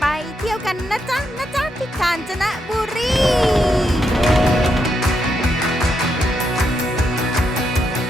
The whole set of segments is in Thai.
ไปเที่ยวกันนะจ๊ะนะจ๊ะที่กาญจนบุรี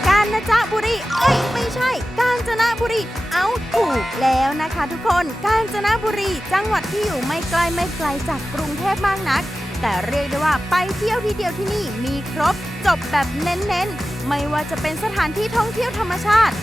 กาญจนบุรีเอ้ยไม่ใช่ กาญจนบุรี เอาถูกแล้วนะคะทุกคน กาญจนบุรีจังหวัดที่อยู่ไม่ไกลไม่ไกลจากกรุงเทพมากนัก แต่เรียกได้ว่าไปเที่ยวทีเดียวที่นี่มีครบจบแบบเน้นๆ ไม่ว่าจะเป็นสถานที่ท่องเที่ยวธรรมชาติ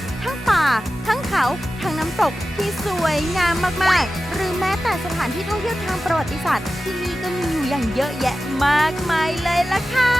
ทั้งป่าทั้งเขาทั้งน้ำตกที่สวยงามมากๆ หรือแม้แต่สถานที่ท่องเที่ยวทางประวัติศาสตร์ที่นี่ก็มีอยู่อย่างเยอะแยะมากมายเลยล่ะค่ะ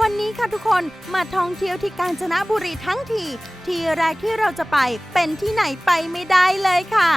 วันนี้ค่ะทุกคนมาท่องเที่ยวที่กาญจนบุรีทั้งที ที่แรกที่เราจะไปเป็นที่ไหนไปไม่ได้เลยค่ะ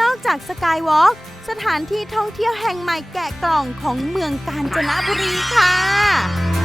นอกจากสกายวอล์กสถานที่ท่องเที่ยวแห่งใหม่แกะกล่องของเมืองกาญจนบุรีค่ะ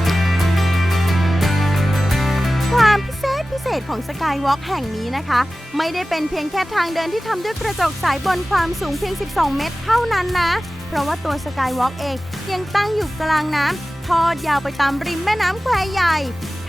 ความพิเศษพิเศษของสกายวอล์กแห่งนี้นะคะ ไม่ได้เป็นเพียงแค่ทางเดินที่ทำด้วยกระจกใสบนความสูงเพียง 12 เมตรเท่านั้นนะ เพราะว่าตัวสกายวอล์กเองยังตั้งอยู่กลางน้ำทอดยาวไปตามริมแม่น้ำแควใหญ่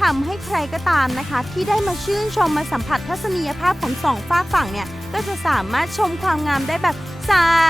ทำให้ใครก็ตามนะคะ ที่ได้มาชื่นชมมาสัมผัสทัศนียภาพของสองฝากฝั่งเนี่ย ก็จะสามารถชมความงามได้แบบ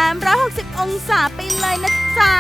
360 องศาไปเลยนะจ๊ะ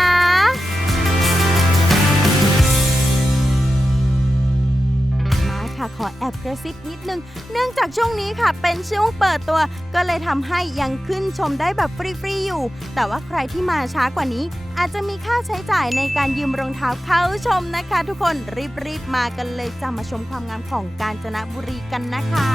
ค่ะขอแอบกระซิบนิดนึง เนื่องจากช่วงนี้ค่ะ เป็นช่วงเปิดตัว ก็เลยทำให้ยังขึ้นชมได้แบบฟรีๆอยู่ แต่ว่าใครที่มาช้ากว่านี้ อาจจะมีค่าใช้จ่ายในการยืมรองเท้าเข้าชมนะคะ ทุกคนรีบๆมากันเลยจะมาชมความงามของกาญจนบุรีกันนะคะ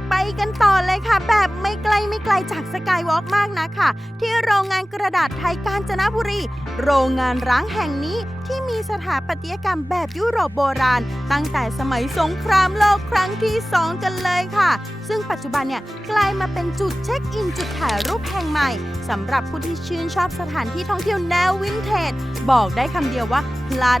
ไปกันต่อเลยค่ะ แบบ ไม่ไกลไม่ไกลจากสกายวอล์กมากนะค่ะ ที่โรงงานกระดาษไทยกาญจนบุรี โรงงานร้างแห่งนี้ที่มีสถาปัตยกรรมแบบยุโรปโบราณ ตั้งแต่สมัยสงครามโลกครั้งที่ 2 กันเลยค่ะ ซึ่งปัจจุบันเนี่ยกลายมาเป็นจุดเช็คอินจุดถ่ายรูปแห่งใหม่สำหรับผู้ที่ชื่นชอบสถานที่ท่องเที่ยวแนววินเทจบอกได้คำเดียวว่าพลาด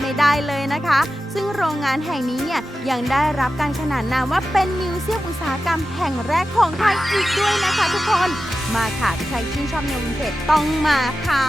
ไม่ได้เลยนะคะ ซึ่งโรงงานแห่งนี้เนี่ยยังได้รับการขนานนามว่าเป็นมิวเซียมอุตสาหกรรมแห่งแรกของไทยอีกด้วยนะคะทุกคน มาค่ะใครชื่นชอบแนววินเทจต้องมาค่ะ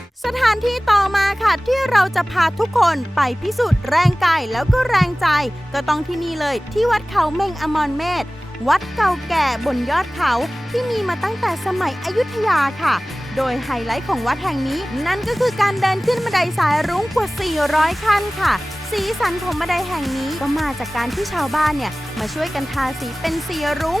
สถานที่ต่อมาค่ะที่เราจะพาทุกคนไปพิสูจน์แรงกายแล้วก็แรงใจ ก็ต้องที่นี่เลยที่วัดเขาเมงอมรเมธวัดเก่าแก่บนยอดเขาที่มีมาตั้งแต่สมัยอยุธยาค่ะ โดยไฮไลท์ของวัดแห่งนี้ นั่นก็คือการเดินขึ้นบันไดสายรุ้งกว่า 400 ขั้นค่ะ สีสันของบันไดแห่งนี้ก็มาจากการที่ชาวบ้านเนี่ยมาช่วยกันทาสีเป็นสีรุ้ง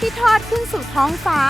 ที่ทอดขึ้นสู่ท้องฟ้า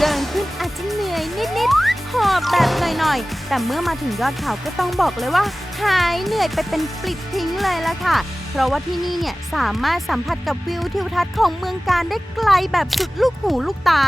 เดินขึ้นอาจจะเหนื่อยนิดๆหอบแบบหน่อยๆ แต่เมื่อมาถึงยอดเขาก็ต้องบอกเลยว่า หายเหนื่อยไปเป็นปลิดทิ้งเลยละค่ะ เพราะว่าที่นี่เนี่ยสามารถสัมผัสกับวิวทิวทัศน์ของเมืองการได้ไกลแบบสุดลูกหูลูกตา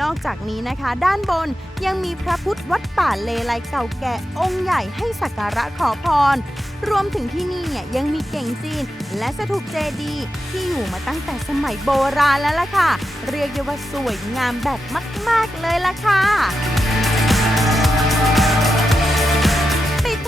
นอกจากนี้นะคะ ด้านบนยังมีพระพุทธวัดป่าเลไลเก่าแก่องค์ใหญ่ให้สักการะขอพร รวมถึงที่นี่เนี่ยยังมีเก่งจีน และสถูปเจดีย์ที่อยู่มาตั้งแต่สมัยโบราณแล้วล่ะค่ะ เรียกได้ว่าสวยงามแบบมาก ๆ เลยล่ะค่ะ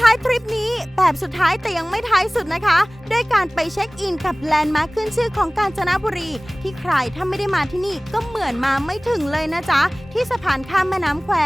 ท้ายทริปนี้ แบบสุดท้ายแต่ยังไม่ท้ายสุดนะคะ ด้วยการไปเช็คอินกับแลนด์มาร์คขึ้นชื่อของกาญจนบุรี ที่ใครถ้าไม่ได้มาที่นี่ก็เหมือนมาไม่ถึงเลยนะจ๊ะ ที่สะพานข้ามแม่น้ำแคว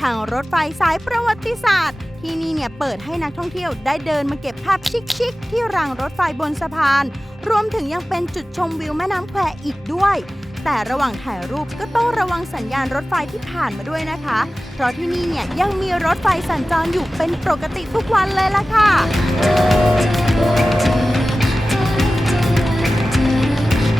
ทางรถไฟสายประวัติศาสตร์ที่นี่เนี่ยเปิดให้นักท่องเที่ยวได้เดินมาเก็บภาพชิคๆที่รางรถไฟบนสะพาน รวมถึงยังเป็นจุดชมวิวแม่น้ำแควอีกด้วย แต่ระหว่างถ่ายรูปก็ต้องระวังสัญญาณรถไฟที่ผ่านมาด้วยนะคะ เพราะที่นี่เนี่ยยังมีรถไฟสัญจรอยู่เป็นปกติทุกวันเลยล่ะค่ะ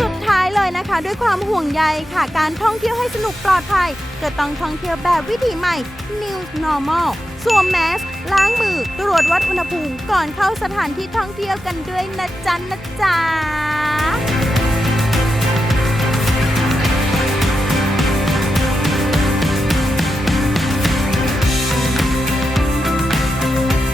สุดท้ายเลยนะคะ ด้วยความห่วงใยค่ะ การท่องเที่ยวให้สนุกปลอดภัยก็ต้องท่องเที่ยวแบบวิถีใหม่ New Normal สวมแมสล้างมือ ตรวจวัดอุณหภูมิ ก่อนเข้าสถานที่ท่องเที่ยวกันด้วยนะจ๊ะนะจ๊ะ